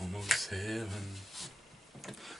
Almost heaven.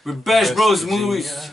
With Bash Bros movies.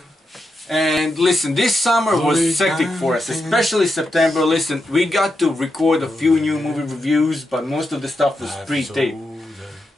And listen, this summer was hectic for us, especially September. Listen, we got to record a few new movie reviews, but most of the stuff was pre-taped.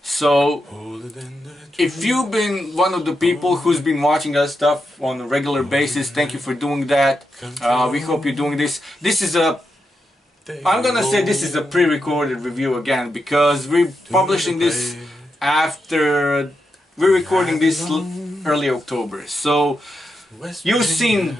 So older than the if you've been one of the people who's been watching our stuff on a regular basis, thank you for doing that. Uh, we hope you're doing this. This is a I'm gonna say this is a pre-recorded review again because we're publishing this after we're recording this l- early October. So you've seen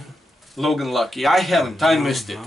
Logan Lucky. I haven't. I missed it,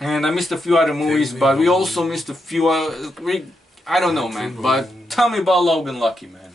and I missed a few other movies, but we also missed a few. Uh, we, I don't know, man. But tell me about Logan Lucky, man.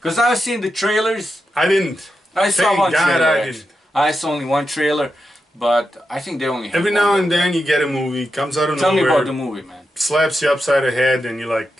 Cause I've seen the trailers. I didn't. I saw Thank one God trailer. I didn't. I saw only one trailer, but I think they only have Every now and then you get a movie, comes out of Tell me nowhere, about the movie, man. slaps you upside the head, and you're like,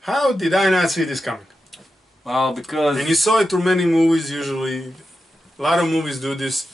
how did I not see this coming? Well, because And you saw it through many movies usually. A lot of movies do this.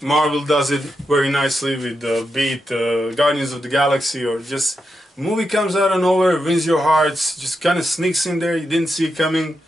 Marvel does it very nicely with uh, Beat, uh, Guardians of the Galaxy, or just movie comes out of nowhere, wins your hearts, just kind of sneaks in there, you didn't see it coming,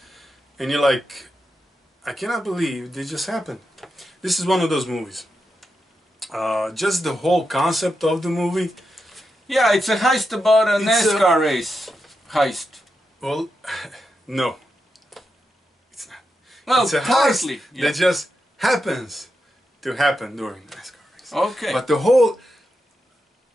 and you're like, I cannot believe this just happened. This is one of those movies. Uh, just the whole concept of the movie. Yeah, it's a heist about a It's a- NASCAR race. Heist. Well, no, Well, it's a partly. heist Yeah. that just happens to happen during the NASCAR race. Okay. But the whole,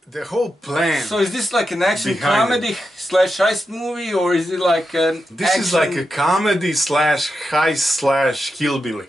the whole plan. so is this like an action comedy slash heist movie, or is it like an this is like a comedy slash heist slash hillbilly.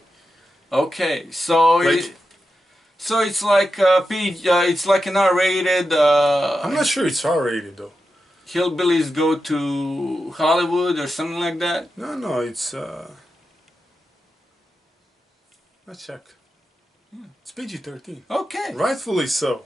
Okay, so Like- it, so it's like uh, P, uh, it's like an R-rated. Uh, I'm not sure it's R-rated though. Hillbillies go to Hollywood or something like that. No, no, it's. uh Let's check. It's PG-13, Okay. rightfully so.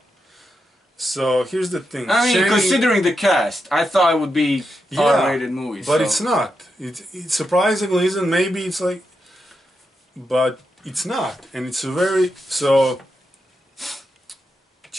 So here's the thing. I mean, considering the cast, I thought it would be Yeah, R-rated movie. but so- it's not. It, it surprisingly isn't. Maybe it's like, but it's not, and it's a very so.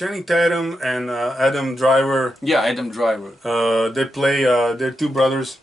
Channing Tatum and uh, Adam Driver, Yeah, Adam Driver. uh, they play. Uh, they're two brothers,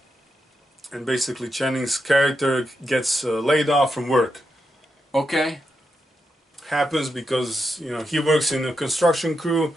and basically Channing's character gets uh, laid off from work. Okay. Happens because you know he works in a construction crew.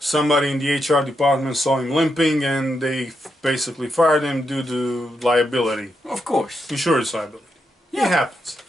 Somebody in the HR department saw him limping, and they f- basically fired him due to liability. Of course. insurance liability. Yeah. It happens.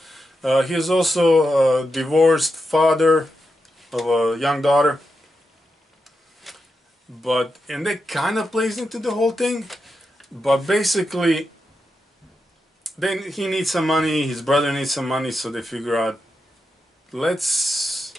Uh, he is also a divorced father of a young daughter. But and that kind of plays into the whole thing. But basically, then he needs some money. His brother needs some money, so they figure out, let's.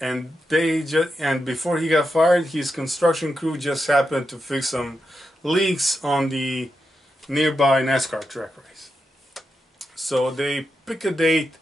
And they just and before he got fired, his construction crew just happened to fix some leaks on the nearby NASCAR track race. So they pick a date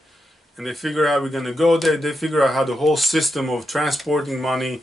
and they figure out we're gonna go there. They figure out how the whole system of transporting money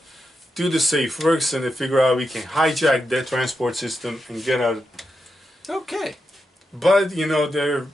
to the safe works and they figure out we can hijack that transport system and get out. Okay. But you know, their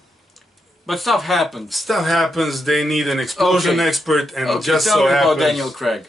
But stuff happens. stuff happens. They need an explosion Okay. expert, and Okay, just tell so me about Daniel Craig.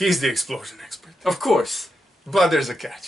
he's the explosion expert. Of course. But there's a catch.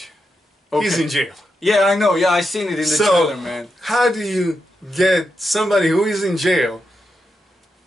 Okay. He's in jail. Yeah, I know. Yeah, I seen it in the So- trailer, man. How do you get somebody who is in jail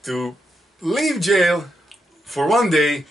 to leave jail for one day,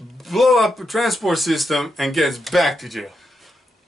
blow up a transport system, and gets back to jail?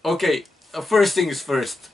Okay, uh, first thing is first.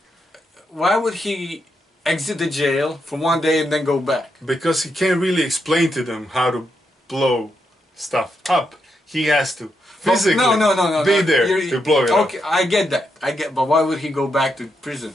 Why would he exit the jail for one day and then go back? Because he can't really explain to them how to blow stuff up. He has to physically no, no, no, no, be no. there You're- to blow it up. Okay, I get that. I get, but why would he go back to prison?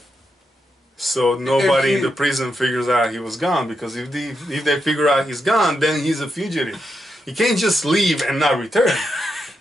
So nobody he- in the prison figures out he was gone. Because if they, if they figure out he's gone, then he's a fugitive. He can't just leave and not return.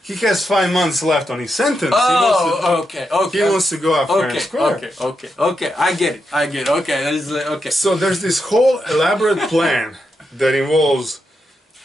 he has five months left on his sentence. he wants to, Oh, okay, okay. He wants to go and Okay, square. okay, okay, okay. I get it. I get it. Okay, that is like- okay. So there's this whole elaborate plan that involves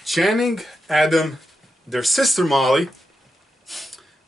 Channing, Adam, their sister Molly,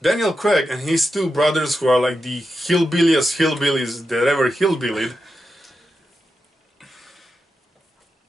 Daniel Craig, and his two brothers who are like the hillbilliest hillbillies that ever hillbillied.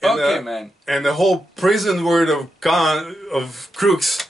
And, Okay, uh, man. and the whole prison word of con of crooks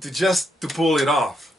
to just to pull it off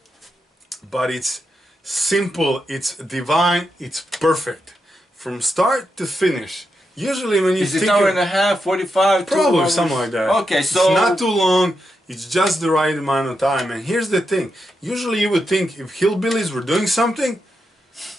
but it's simple it's divine it's perfect from start to finish. Usually when you Is it think hour and a half, 45, two Probably something like that. Okay, so it's not too long. It's just the right amount of time. And here's the thing: usually you would think if hillbillies were doing something,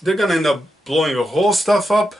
they're gonna end up blowing the whole stuff up,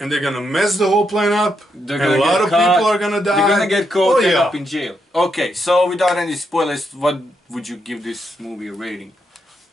and they're gonna mess the whole plan up. They're and a lot of caught. people are gonna die. They're gonna get caught Oh yeah. up in jail. Okay, so without any spoilers, what would you give this movie a rating?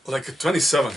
Like a 27.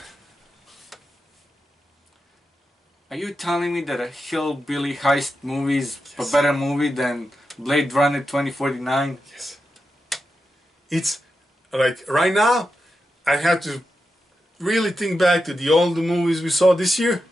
Are you telling me that a hillbilly heist movie is a better movie than Blade Runner 2049? Yes. It's like right now, I had to really think back to the old movies we saw this year.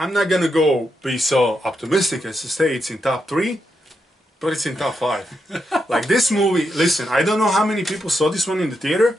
I'm not gonna go be so optimistic as to say it's in top three, but it's in top five. like this movie, listen, I don't know how many people saw this one in the theater.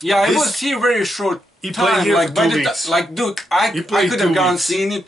Yeah, it was here very short He played time. here like by two the weeks. like dude, I I could have gone weeks. seen it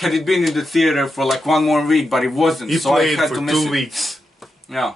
had it been in the theater for like one more week, but it wasn't. He so I had for to miss two it. weeks. Yeah.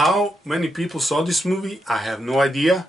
How many people saw this movie? I have no idea.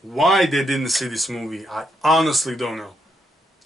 Why they didn't see this movie, I honestly don't know.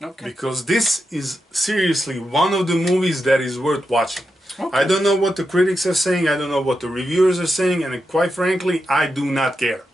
Okay. because this is seriously one of the movies that is worth watching. Okay. I don't know what the critics are saying, I don't know what the reviewers are saying, and quite frankly, I do not care.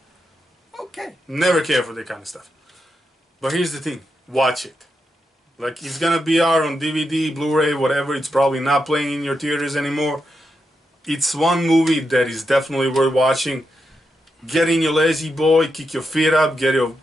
Okay. Never care for that kind of stuff. But here's the thing watch it. Like, it's gonna be out on DVD, Blu ray, whatever, it's probably not playing in your theaters anymore. It's one movie that is definitely worth watching. Get in your lazy boy, kick your feet up, get your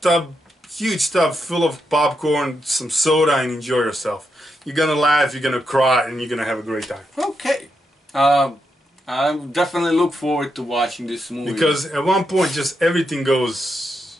tub, huge tub full of popcorn, some soda, and enjoy yourself. You're gonna laugh, you're gonna cry, and you're gonna have a great time. Okay. Um, I definitely look forward to watching this movie. Because at one point, just everything goes.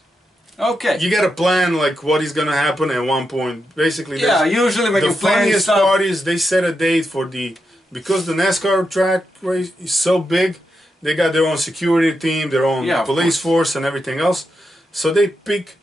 okay. You gotta plan like what is gonna happen at one point. Basically, yeah, usually when the you plan funniest part is they set a date for the because the NASCAR track race is so big. They got their own security team, their own Yeah, police force, and everything else. So they pick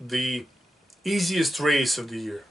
the easiest race of the year.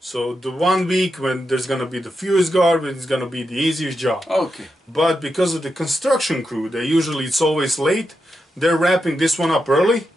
So the one week when there's gonna be the fewest garbage, it's gonna be the easiest job. Okay. But because of the construction crew, they usually it's always late. They're wrapping this one up early.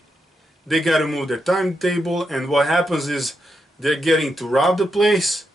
They got to move their timetable, and what happens is they're getting to rob the place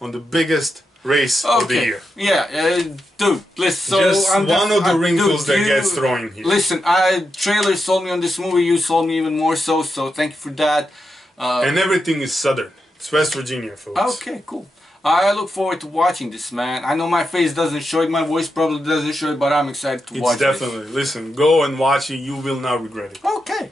on the biggest race of the year. Yeah, uh, dude. Listen. So Just I'm one of the wrinkles dude, that you- gets thrown in here. Listen, I trailer sold me on this movie. You sold me even more so. So thank you for that. Uh, and everything is southern. It's West Virginia, folks. okay, cool. I look forward to watching this, man. I know my face doesn't show it, my voice probably doesn't show it, but I'm excited to It's watch it. definitely. Listen, go and watch it. You will not regret it. Okay.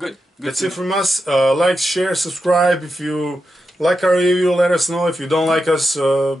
Good. Good That's it from us. Uh, like, share, subscribe. If you like our review, let us know. If you don't like us, uh,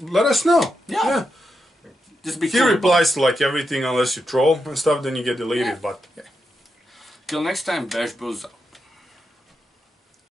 let us know. Yeah. Just be He cool replies to like everything unless you troll and stuff, then you get deleted. Yeah. But Till next time, Bash Bros out.